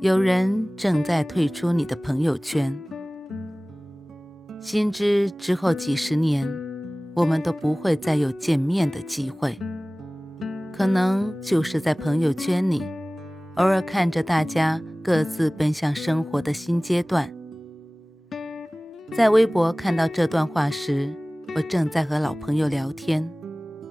有人正在退出你的朋友圈，心知之后几十年，我们都不会再有见面的机会。可能就是在朋友圈里，偶尔看着大家各自奔向生活的新阶段。在微博看到这段话时，我正在和老朋友聊天，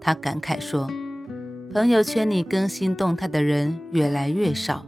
他感慨说：“朋友圈里更新动态的人越来越少。”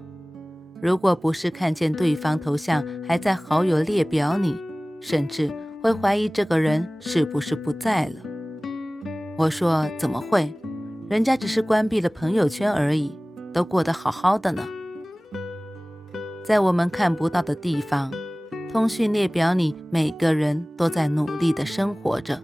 如果不是看见对方头像还在好友列表里，甚至会怀疑这个人是不是不在了。我说怎么会？人家只是关闭了朋友圈而已，都过得好好的呢。在我们看不到的地方，通讯列表里每个人都在努力的生活着，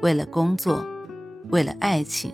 为了工作，为了爱情，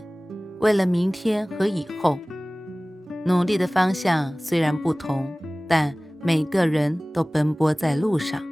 为了明天和以后。努力的方向虽然不同，但每个人都奔波在路上。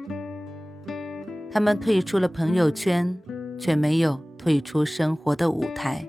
他们退出了朋友圈，却没有退出生活的舞台。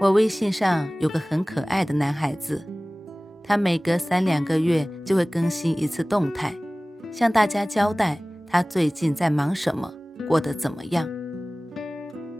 我微信上有个很可爱的男孩子，他每隔三两个月就会更新一次动态，向大家交代他最近在忙什么，过得怎么样。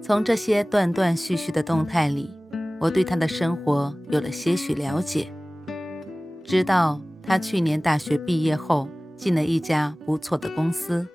从这些断断续续的动态里。我对他的生活有了些许了解，知道他去年大学毕业后进了一家不错的公司，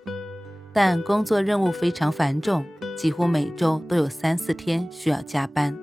但工作任务非常繁重，几乎每周都有三四天需要加班。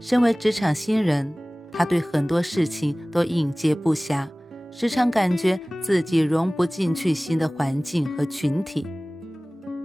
身为职场新人，他对很多事情都应接不暇，时常感觉自己融不进去新的环境和群体。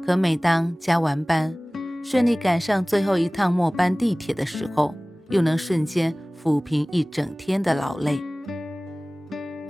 可每当加完班，顺利赶上最后一趟末班地铁的时候，又能瞬间抚平一整天的劳累。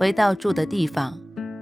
回到住的地方，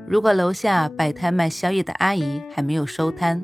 如果楼下摆摊卖宵夜的阿姨还没有收摊，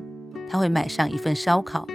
他会买上一份烧烤，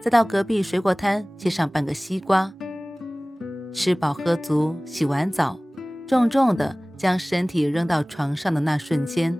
再到隔壁水果摊切上半个西瓜。吃饱喝足，洗完澡，重重的将身体扔到床上的那瞬间，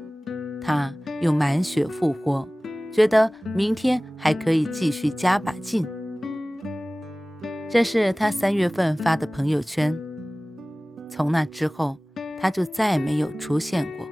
他又满血复活。觉得明天还可以继续加把劲。这是他三月份发的朋友圈。从那之后，他就再没有出现过。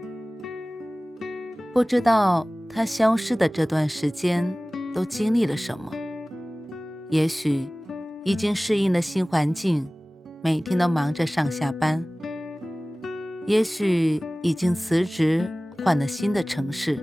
不知道他消失的这段时间都经历了什么？也许已经适应了新环境，每天都忙着上下班；也许已经辞职，换了新的城市。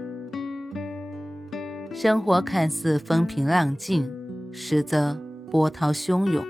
生活看似风平浪静，实则波涛汹涌。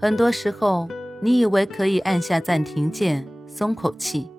很多时候，你以为可以按下暂停键，松口气，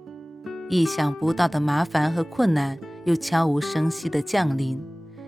意想不到的麻烦和困难又悄无声息地降临，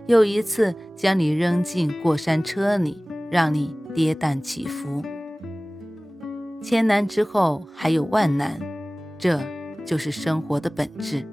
又一次将你扔进过山车里，让你跌宕起伏。千难之后还有万难，这就是生活的本质。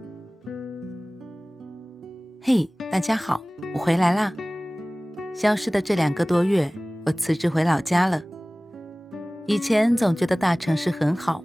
嘿，大家好，我回来啦！消失的这两个多月，我辞职回老家了。以前总觉得大城市很好，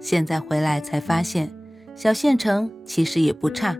现在回来才发现，小县城其实也不差。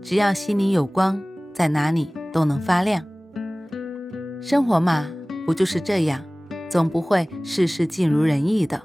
只要心里有光，在哪里都能发亮。生活嘛，不就是这样，总不会事事尽如人意的。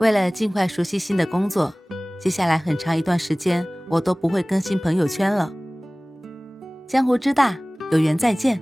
为了尽快熟悉新的工作。接下来很长一段时间，我都不会更新朋友圈了。江湖之大，有缘再见。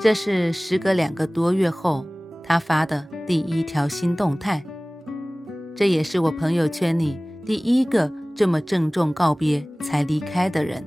这是时隔两个多月后他发的第一条新动态，这也是我朋友圈里第一个这么郑重告别才离开的人。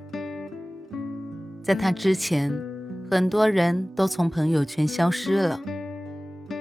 在他之前，很多人都从朋友圈消失了，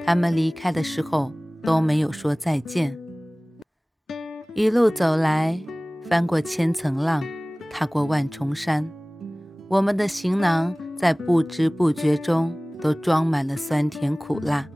他们离开的时候都没有说再见。一路走来，翻过千层浪，踏过万重山，我们的行囊在不知不觉中都装满了酸甜苦辣，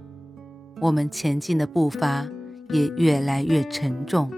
我们前进的步伐也越来越沉重。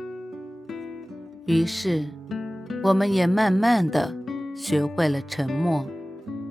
于是，我们也慢慢的学会了沉默，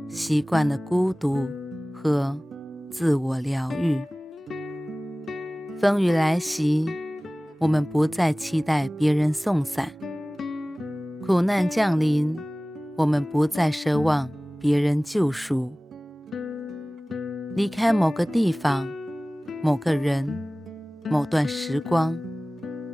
习惯了孤独和自我疗愈。风雨来袭，我们不再期待别人送伞；苦难降临，我们不再奢望别人救赎。离开某个地方、某个人、某段时光，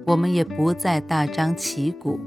我们也不再大张旗鼓，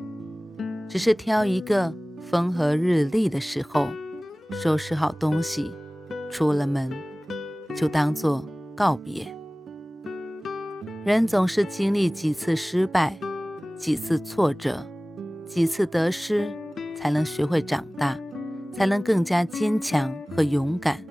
只是挑一个风和日丽的时候，收拾好东西，出了门，就当做告别。人总是经历几次失败、几次挫折、几次得失，才能学会长大，才能更加坚强和勇敢。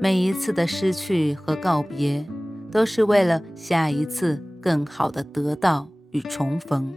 每一次的失去和告别，都是为了下一次更好的得到与重逢。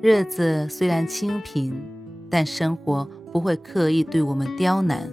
日子虽然清贫，但生活不会刻意对我们刁难。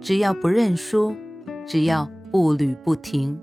只要不认输，只要步履不停，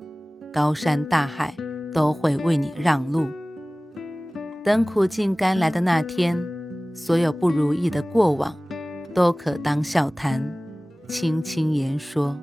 高山大海都会为你让路。等苦尽甘来的那天，所有不如意的过往，都可当笑谈。轻轻言说：“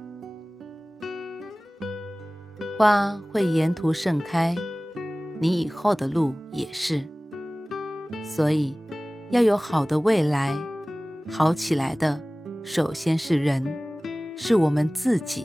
花会沿途盛开，你以后的路也是。所以，要有好的未来，好起来的，首先是人，是我们自己，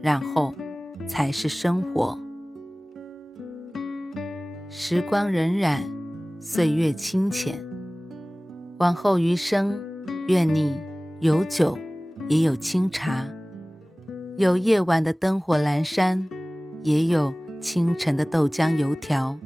然后才是生活。时光荏苒，岁月清浅，往后余生，愿你有酒。”也有清茶，有夜晚的灯火阑珊，也有清晨的豆浆油条。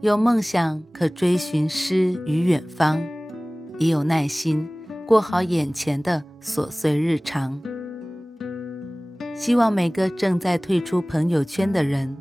有梦想可追寻诗与远方，也有耐心过好眼前的琐碎日常。希望每个正在退出朋友圈的人，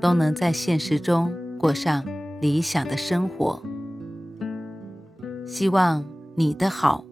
都能在现实中过上理想的生活。希望你的好。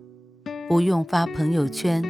不用发朋友圈，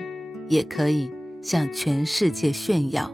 也可以向全世界炫耀。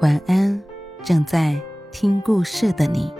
晚安，正在听故事的你。